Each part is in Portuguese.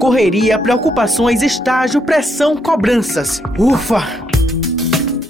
Correria, preocupações, estágio, pressão, cobranças. Ufa!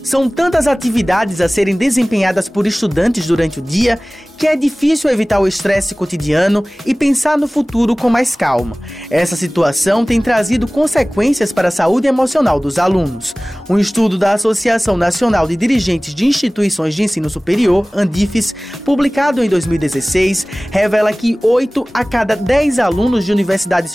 São tantas atividades a serem desempenhadas por estudantes durante o dia que é difícil evitar o estresse cotidiano e pensar no futuro com mais calma. Essa situação tem trazido consequências para a saúde emocional dos alunos. Um estudo da Associação Nacional de Dirigentes de Instituições de Ensino Superior, ANDIFES, publicado em 2016, revela que 8 a cada 10 alunos de universidades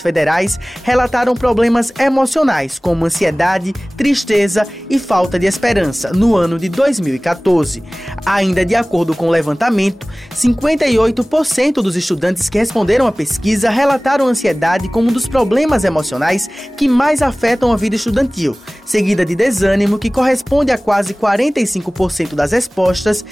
federais relataram problemas emocionais, como ansiedade, tristeza e falta de esperança, no ano de 2014. Ainda de acordo com o levantamento, 58% dos estudantes que responderam à pesquisa relataram ansiedade como um dos problemas emocionais que mais afetam a vida estudantil, seguida de desânimo, que corresponde a quase 45% das respostas,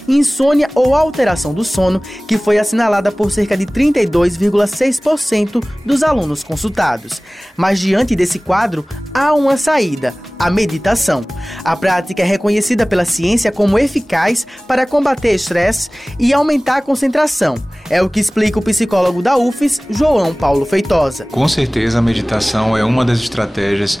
insônia ou alteração do sono, que foi assinalada por cerca de 32,6% dos alunos consultados. Mas diante desse quadro, há uma saída: a meditação. A prática é reconhecida pela ciência como eficaz para combater estresse e aumentar a concentração. É o que explica o psicólogo da UFES, João Paulo Feitosa. Com certeza, a meditação é uma das estratégias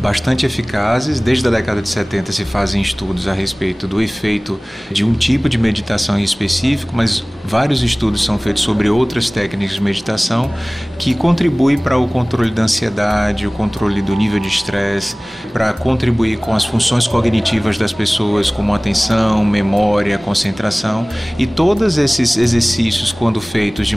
bastante eficazes. Desde a década de 70 se fazem estudos a respeito do efeito de um tipo de meditação em específico, mas vários estudos são feitos sobre outras técnicas de meditação que contribuem para o controle da ansiedade, o controle do nível de estresse, para contribuir com as funções cognitivas das pessoas, como atenção, memória, concentração e todos esses exercícios, quando feitos de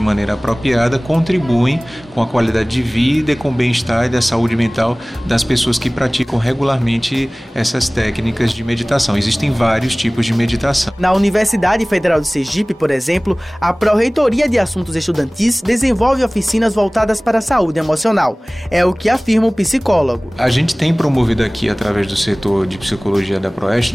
maneira apropriada, contribuem com a qualidade de vida e com o bem-estar e da saúde mental das pessoas que praticam regularmente essas técnicas de meditação. Existem vários tipos de meditação. Na Universidade Federal de Sergipe, por exemplo, a Pró-Reitoria de Assuntos Estudantis desenvolve oficinas voltadas para a saúde emocional. É o que afirma o psicólogo. A gente tem promovido aqui, através do setor de psicologia da Proeste,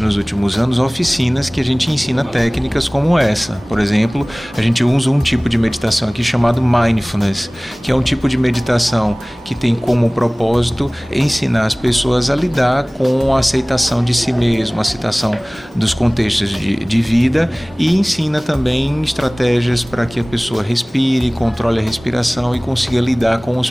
nos últimos anos, oficinas que a gente ensina técnicas como essa. Por exemplo, a gente usa um tipo de meditação aqui chamado mindfulness, que é um tipo de meditação que tem como propósito ensinar as pessoas a lidar com a aceitação de si mesmo, a aceitação dos contextos de, de vida e ensina também estratégias para que a pessoa respire, controle a respiração e consiga lidar com os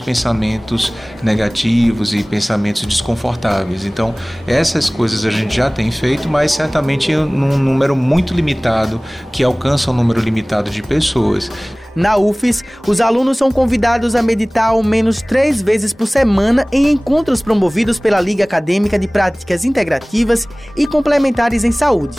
pensamentos negativos e pensamentos desconfortáveis. Então, essas coisas a gente já tem feito, mas certamente num número muito limitado, que alcança um número limitado de pessoas. Na UFES, os alunos são convidados a meditar ao menos três vezes por semana em encontros promovidos pela Liga Acadêmica de Práticas Integrativas e Complementares em Saúde.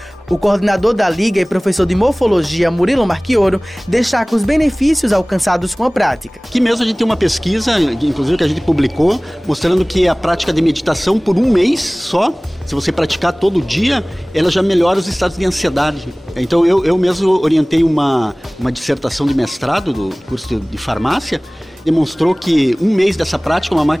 O coordenador da Liga e professor de morfologia, Murilo Marchioro, destaca os benefícios alcançados com a prática. Aqui mesmo a gente tem uma pesquisa, inclusive que a gente publicou, mostrando que a prática de meditação por um mês só, se você praticar todo dia, ela já melhora os estados de ansiedade. Então eu, eu mesmo orientei uma, uma dissertação de mestrado do curso de farmácia, demonstrou que um mês dessa prática, uma,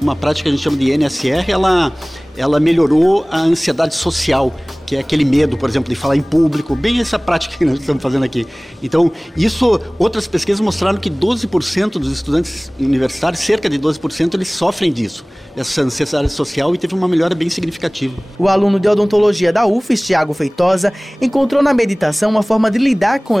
uma prática que a gente chama de NSR, ela, ela melhorou a ansiedade social que é aquele medo, por exemplo, de falar em público, bem essa prática que nós estamos fazendo aqui. Então, isso, outras pesquisas mostraram que 12% dos estudantes universitários, cerca de 12%, eles sofrem disso, essa ansiedade social, e teve uma melhora bem significativa. O aluno de odontologia da UFES, Tiago Feitosa, encontrou na meditação uma forma de lidar com a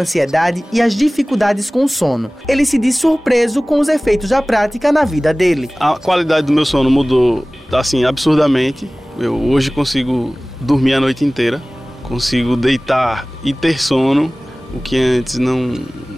ansiedade e as dificuldades com o sono. Ele se diz surpreso com os efeitos da prática na vida dele. A qualidade do meu sono mudou, assim, absurdamente. Eu hoje consigo dormir a noite inteira, consigo deitar e ter sono, o que antes não,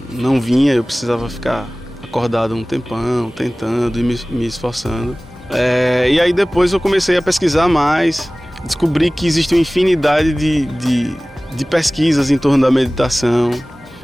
não vinha, eu precisava ficar acordado um tempão, tentando e me, me esforçando. É, e aí depois eu comecei a pesquisar mais, descobri que existe uma infinidade de, de, de pesquisas em torno da meditação,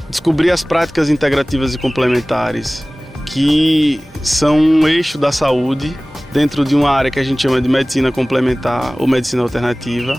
descobri as práticas integrativas e complementares, que são um eixo da saúde dentro de uma área que a gente chama de medicina complementar ou medicina alternativa.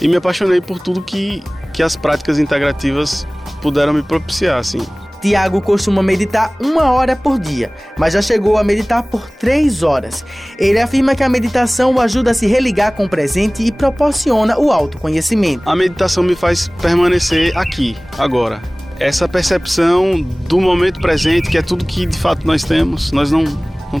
E me apaixonei por tudo que, que as práticas integrativas puderam me propiciar, assim. Tiago costuma meditar uma hora por dia, mas já chegou a meditar por três horas. Ele afirma que a meditação o ajuda a se religar com o presente e proporciona o autoconhecimento. A meditação me faz permanecer aqui, agora. Essa percepção do momento presente, que é tudo que de fato nós temos, nós não não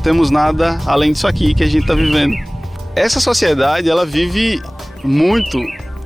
temos nada além disso aqui que a gente está vivendo. Essa sociedade ela vive muito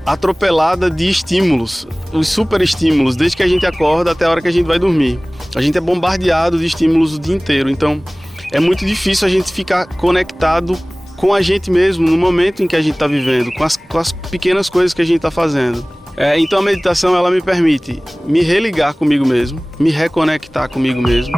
atropelada de estímulos, os super estímulos, desde que a gente acorda até a hora que a gente vai dormir. A gente é bombardeado de estímulos o dia inteiro, então é muito difícil a gente ficar conectado com a gente mesmo no momento em que a gente está vivendo, com as, com as pequenas coisas que a gente está fazendo. É, então a meditação ela me permite me religar comigo mesmo, me reconectar comigo mesmo.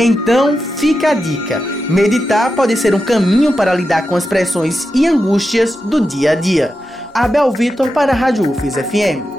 Então fica a dica: meditar pode ser um caminho para lidar com as pressões e angústias do dia a dia. Abel Vitor para a Rádio UFES FM.